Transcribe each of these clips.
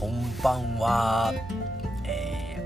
こんばんは、え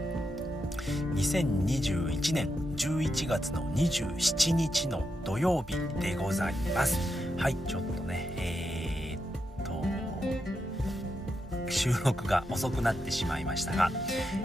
ー、2021年11月の27日の土曜日でございます。はいちょっとねえー、っと収録が遅くなってしまいましたが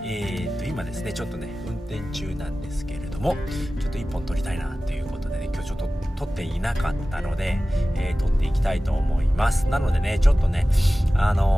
えー、っと今ですねちょっとね運転中なんですけれどもちょっと1本撮りたいなということでね今日ちょっと撮っていなかったので、えー、撮っていきたいと思います。なのでねちょっとねあの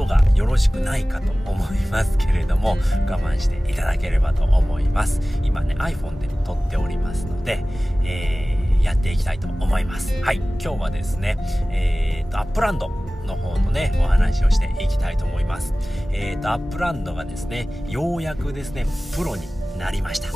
音がよろしくないかと思いますけれども我慢していただければと思います。今ね iPhone で撮っておりますので、えー、やっていきたいと思います。はい今日はですねえー、とアップランドの方のねお話をしていきたいと思います。えー、とアップランドがですねようやくですねプロになりました。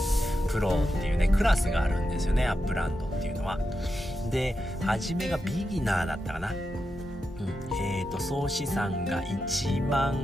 プロっていうねクラスがあるんですよねアップランドっていうのは。で初めがビギナーだったかな。えーと、総資産が1万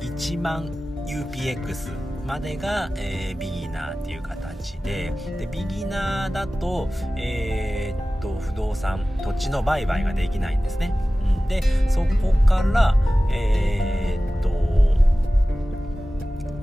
1万 UPX までが、えー、ビギナーっていう形ででビギナーだと,、えーと、不動産土地の売買ができないんですね、うん、でそこからえっ、ー、と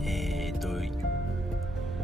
えっ、と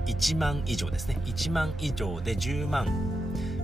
1万以上ですね。1万以上で10万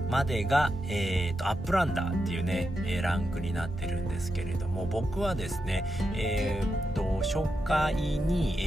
までが、えーと、アップランダーっていうね、えランクになってるんですけれども僕はですね、えーと、初回に、え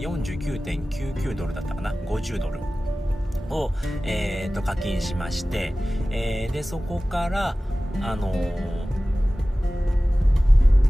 ー、49.99ドルだったかな？50ドルを、えーと、課金しまして、えー、でそこからあのー、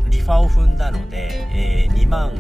リファを踏んだので、えー、2万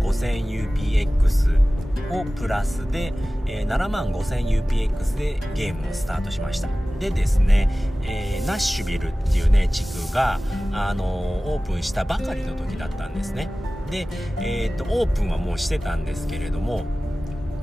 5000UPX をプラスで、えー、7万 5000UPX でゲームをスタートしました。でですね、えー、ナッシュビルっていうね地区が、あのー、オープンしたばかりの時だったんですね。で、えーと、オープンはもうしてたんですけれども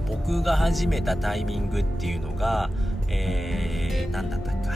僕が始めたタイミングっていうのが、えー、何だったっけ？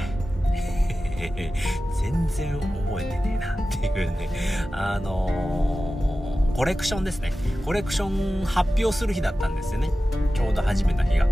全然覚えてねえなっていうね。あのコレクションですね。コレクション発表する日だったんですよね。ちょうど始めた日が。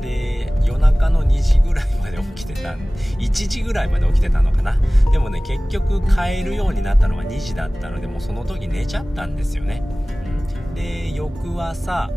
で夜中の2時ぐらいまで起きてた。1時ぐらいまで起きてたのかな。でもね結局帰るようになったのが2時だったのでもうその時寝ちゃったんですよね、うん、で翌朝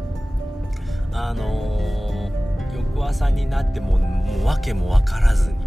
あのー、翌朝になってももう訳も分からずに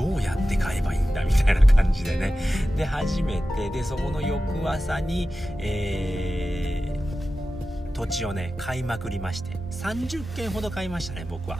どうやって買えばいいんだみたいな感じでね。で初めてでそこの翌朝にえー、土地をね買いまくりまして。30件ほど買いましたね僕は。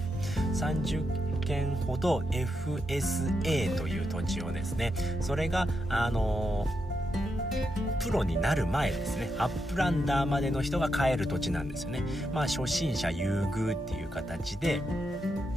30件ほど FSA という土地をですね。それがあのプロになる前ですね。アップランダーまでの人が買える土地なんですよね。まあ初心者優遇っていう形で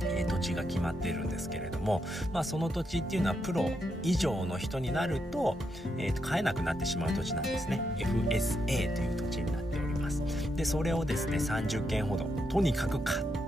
え、土地が決まっているんですけれども、まあ、その土地っていうのはプロ以上の人になると,、えー、と買えなくなってしまう土地なんですね。FSA という土地になっております。でそれをですね30件ほどとにかく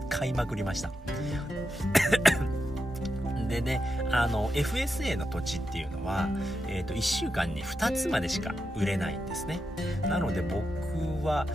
買いまくりました。でねあの FSA の土地っていうのは、えー、と1週間に2つまでしか売れないんですね。なので僕は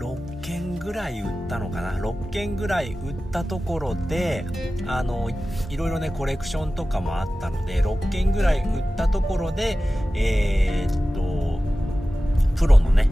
6件ぐらい売ったのかな？6件ぐらい売ったところであのいろいろねコレクションとかもあったので6件ぐらい売ったところでえー、っとプロのね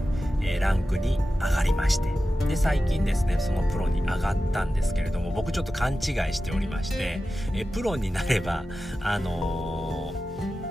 ランクに上がりまして。で最近ですねそのプロに上がったんですけれども僕ちょっと勘違いしておりましてえプロになればあの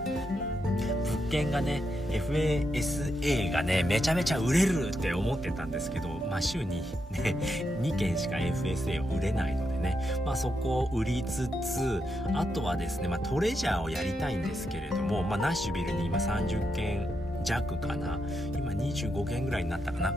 ー、物件がね FASA がねめちゃめちゃ売れるって思ってたんですけど、まあ、週にね 2件しか FSA を売れないのでね、まあ、そこを売りつつあとはですね、まあ、トレジャーをやりたいんですけれども、まあ、ナッシュビルに今30件弱かな今25件ぐらいになったかな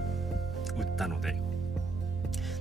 売ったので。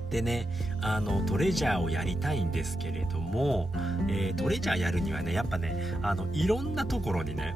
でねあのトレジャーをやりたいんですけれども、えー、トレジャーやるにはねやっぱねあのいろんなところにね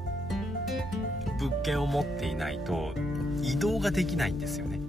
物件を持っていないと移動ができないんですよね。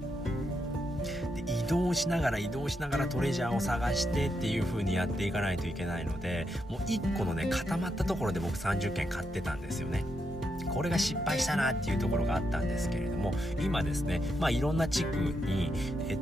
で移動しながら移動しながらトレジャーを探してっていう風にやっていかないといけないのでもう1個のね固まったところで僕30件買ってたんですよね。これが失敗したなっていうところがあったんですけれども今ですねまあいろんな地区に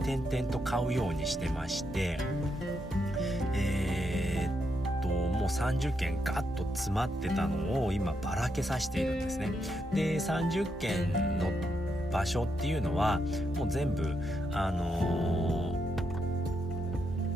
点々と買うようにしてまして、もう30件ガッと詰まってたのを今ばらけさせているんですね。で30件の場所っていうのはもう全部あの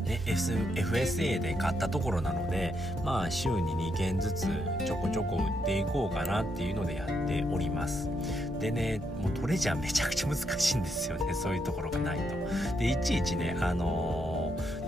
ー、ね、F、FSA で買ったところなのでまあ週に2件ずつちょこちょこ売っていこうかなっていうのでやっております。でねもうトレジャーめちゃくちゃ難しいんですよね。そういうところがないと。でいちいちねあのー、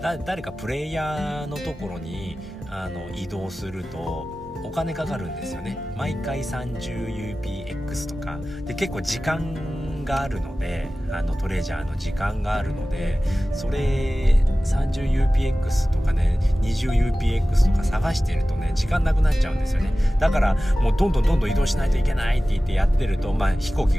誰かプレイヤーのところにあの移動するとお金かかるんですよね。毎回 30UPX とか。で結構時間があるのであのトレジャーの時間があるのでそれ 30UPX とかね 20UPX とか探してるとね時間なくなっちゃうんですよね。だからもうどんどんどんどん移動しないといけないって言ってやってるとまあ飛行機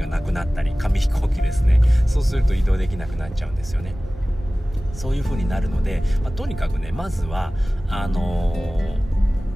がなくなったり紙飛行機ですね。そうすると移動できなくなっちゃうんですよね。そういう風になるので、まあ、とにかくねまずはあのー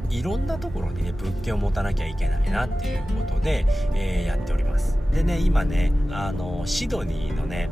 いろんなところにね物件を持たなきゃいけないなっていうことで、えー、やっております。でね今ねあのシドニーのね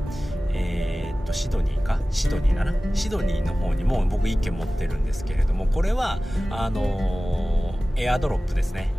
えー、っとシドニーか？シドニーだな？シドニーの方にも僕1軒持ってるんですけれどもこれはあの、エアドロップですね。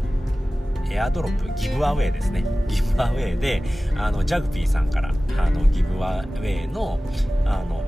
エアドロップ？ギブアウェイですね。ギブアウェイであのジャグピーさんからあのギブアウェイのあの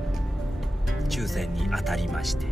抽選に当たりまして。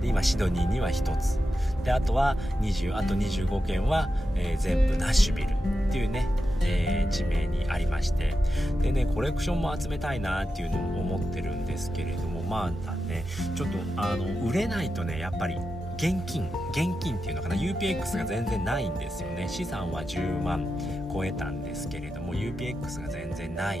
で今シドニーには1つ。であとは20あと25件は、えー、全部ナッシュビルっていうね、えー、地名にありまして。でねコレクションも集めたいなっていうのを思ってるんですけれどもまあねちょっとあの売れないとねやっぱり現金現金っていうのかな UPX が全然ないんですよね。資産は10万超えたんですけれども UPX が全然ない。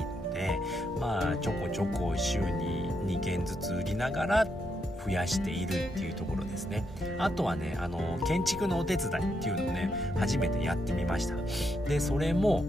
のでまあちょこちょこ週に2件ずつ売りながら増やしているっていうところですね。あとはねあの建築のお手伝いっていうのをね初めてやってみました。でそれも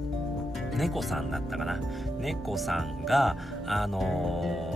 猫さんだったかな。猫さんがあの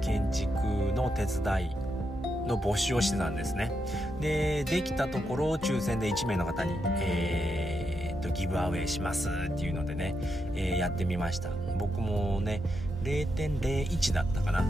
ー、建築の手伝いの募集をしてたんですね。でできたところを抽選で1名の方に、えー、とギブアウェイしますっていうのでね、えー、やってみました。僕もね0.01だったかな。う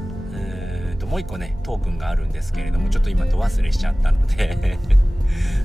んともう1個ねトークンがあるんですけれどもちょっと今ど忘れしちゃったので。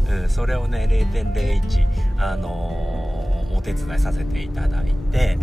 うん、それをね0.01あのー、お手伝いさせていただいて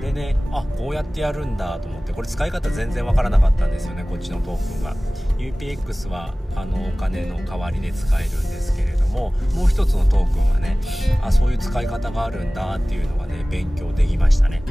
でねあこうやってやるんだと思ってこれ使い方全然わからなかったんですよねこっちのトークンが UPX はあのお金の代わりで使えるんですけれどももう一つのトークンはねあそういう使い方があるんだっていうのがね勉強できましたね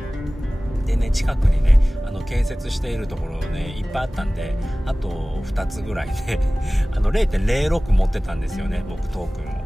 でね近くにねあの建設しているところねいっぱいあったんであと2つぐらいね あの0.06持ってたんですよね僕トークンを。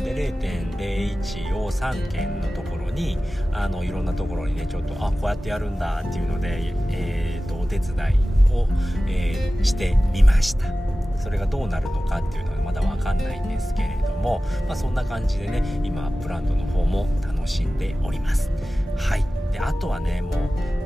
で0.01を3件のところにあのいろんなところにねちょっとあこうやってやるんだっていうので、えーと、お手伝いを、えー、してみました。それがどうなるのかっていうのはまだ分かんないんですけれども、まあ、そんな感じでね今プランドの方も楽しんでおります。はい。であとはねもう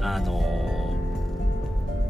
あの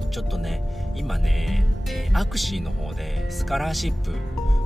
ー、ちょっとね今ね、えー、アクシーの方でスカラーシップ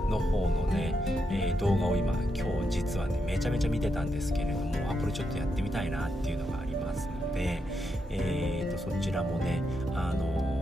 の方のね、えー、動画を今今日実はねめちゃめちゃ見てたんですけれどもあこれちょっとやってみたいなっていうのがありますので、えーと、そちらもね、あの、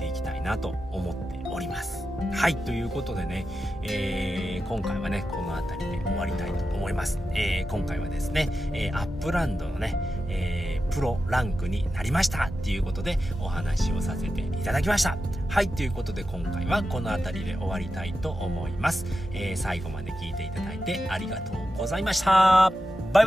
っていきたいなと思っております。はいということでね、えー、今回はねこの辺りで終わりたいと思います、えー、今回はですね、えアップランドのね、えプロランクになりました。っていうことでお話をさせていただきました。はいということで今回はこの辺りで終わりたいと思います、え最後まで聞いていただいてありがとうございました。バイ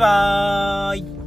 バーイ。